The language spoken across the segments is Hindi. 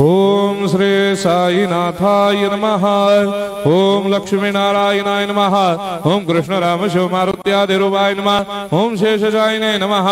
ओम श्री साईनाथाय नमः ओम लक्ष्मीनारायणाय नमः ओम कृष्ण राम शिव मारुत्यादिरूपाय नमः ओम शेषजायने नमः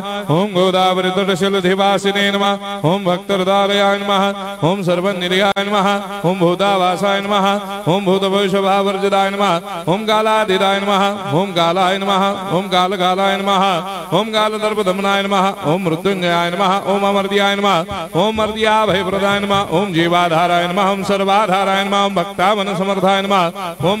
ओम गोदावरी तटशलधिवासिने नमः ओम भक्तरदालयाय नमः ओम सर्वनिलयाय नमः ओम भूतावासाय नमः ओम भूतभविष्यभावर्जिताय नमः ओम कालाधिदाय नमः ओम कालाय नमः ओम कालकालाय नमः ओम गालदर्पधमनाय नमः ओम मृत्युंजयाय नमः ओम अमर्दियाय नमः ओम मर्दिया भयप्रदाय नमः ओम जीवाधाराय नमः ओम सर्वाधाराय नमः ओम भक्तावन समर्थाय नमः ओम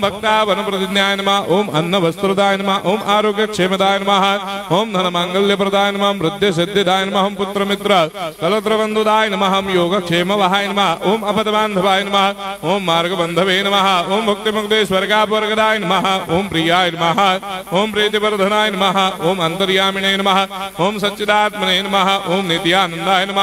भक्तावन प्रतिज्ञाय नमः ओम अन्न वस्त्रदाय नमः ओम आरोग्य क्षेमदाय नमः ओम धन मांगल्य प्रदाय नमः वृद्धि सिद्धिदाय नमः ओम पुत्र मित्र कलत्र बंधुदाय नमः ओम योग क्षेम वहाय नमः ओम अपद बांधवाय नमः ओम मार्ग बंधवे नमः ओम भक्ति मुक्ति स्वर्गापवर्गदाय नमः ओम प्रियाय नमः ओम प्रीतिवर्धनाय नमः ओम अंतर्यामिणी नारायण नम। ओं सच्चिदात्मने नम। ओम नित्यानंदाय नम।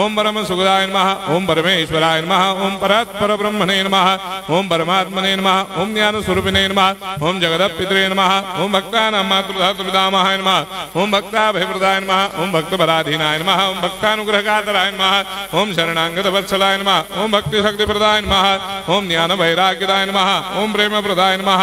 ओं परम सुखदाय नम। ओम परमेश्वराय नम। ओं परत परब्रह्मणे नमः। ओम परमात्मने नमः ओम ज्ञान स्वरूपिणे नमः ओम जगदप पितरे नमः ओम भक्तानां मातृधातृपितामहाय नमः ओम भक्ताभिवृताय नमः ओम भक्तपराधीनाय नमः ओम भक्तानुग्रहकातराय नमः ओम शरणांगत वत्सलाय नमः ओम भक्ति शक्ति प्रदाय नमः ओम ज्ञान वैराग्यदाय नमः ओम प्रेम प्रदाय नमः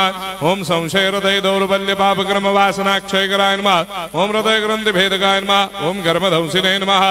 ओम संशय हृदय दौर्बल्य पाप क्रम वासनाक्षय कराय नमः ओम हृदय ग्रंथ भेदकाय नमः ओम गर्म ध्वंसिने नमः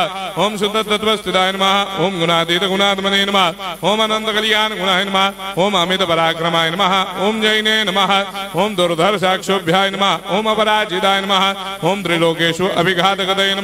ओम शुद्ध तत्व स्थिताय नमः ओम गुणातीत गुणात्मने नमः ओम अनंत कल्याण गुणाय नमः ओम अमित पराक्रमाय नम ओम जैने नम ओम दुर्धर साक्षोभ्याय ओम अपराजिताय नम ओम त्रिलोकेशु अभिघात गदय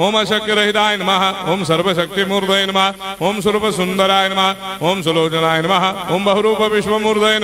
ओम अशक्य रहिताय नम ओम सर्वशक्ति मूर्धय नम ओम स्वरूप सुंदराय नम ओम सुलोचनाय नम ओम बहुरूप विश्व मूर्धय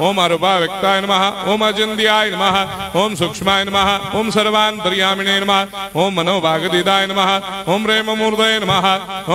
ओम अरूपा व्यक्ताय नम ओम अजिंद्याय नम ओम सूक्ष्माय नम ओम सर्वान्तर्यामिणे नम ओम मनोभागदिदाय नम ओम रेम मूर्धय नम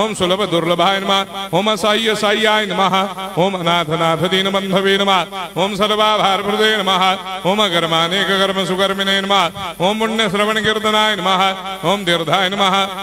ओम सुलभ दुर्लभाय नम ओम असह्य साह्याय नम ओम अनाथ पार्थनाथदीन बंधवी नमा ओम सर्वाभार प्रदे नम ओम अकर्मानेक कर्म सुकर्मिने नम ओम पुण्य श्रवण कीर्तनाय नम ओम तीर्थाय नम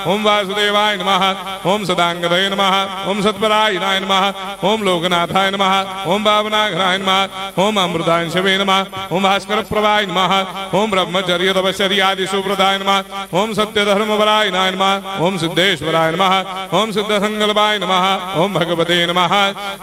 ओम वासुदेवाय नम ओम सदांगदय नम ओम सत्परायणाय नम ओम लोकनाथाय नम ओम भावनाघनाय नम ओम अमृतांशवे नम ओम भास्कर प्रभाय नम ओम ब्रह्मचर्य तपश्चर्यादि सुप्रदाय नम ओम सत्य धर्म पराय नम ओम सिद्धेश्वराय नम ओम सिद्ध संकल्पाय नम ओम भगवते नम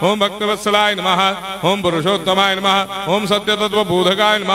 ओम भक्तवत्सलाय नमः ओम पुरुषोत्तमाय नमः ओम सत्य तत्व बोधकाय नम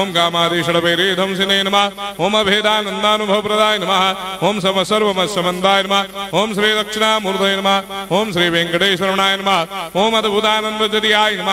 ओम कामादिषडपेरेधम सिने नमः ओम अभेदानंदानुभव प्रदाय नमः ओम समसर्वमस्समन्दाय नम ओम श्री दक्षिणामूर्धय नम ओम श्री वेंकटेश्वरणाय नम ओम अद्भुतानंदजतियाय नम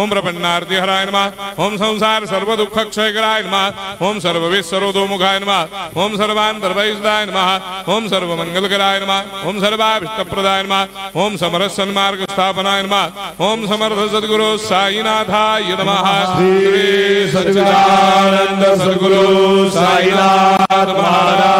ओम प्रपन्नार्ति हराय नमः ओम संसार सर्व दुख क्षय कराय नमः ओम सर्वविश्वरोदोमुखाय नमः ओम सर्वान्तर्वैष्टाय नमः ओम सर्वमंगलकराय नमः ओम सर्वाभिष्टप्रदाय नम ओम समरसन्मार्ग नम नमः ओम समर्थ सदगुरु साईनाथाय नमः श्री सच्चिदानंद सदगुरु साईनाथ महाराज।